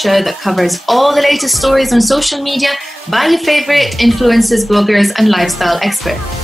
show that covers all the latest stories on social media by your favorite influencers, bloggers, and lifestyle experts.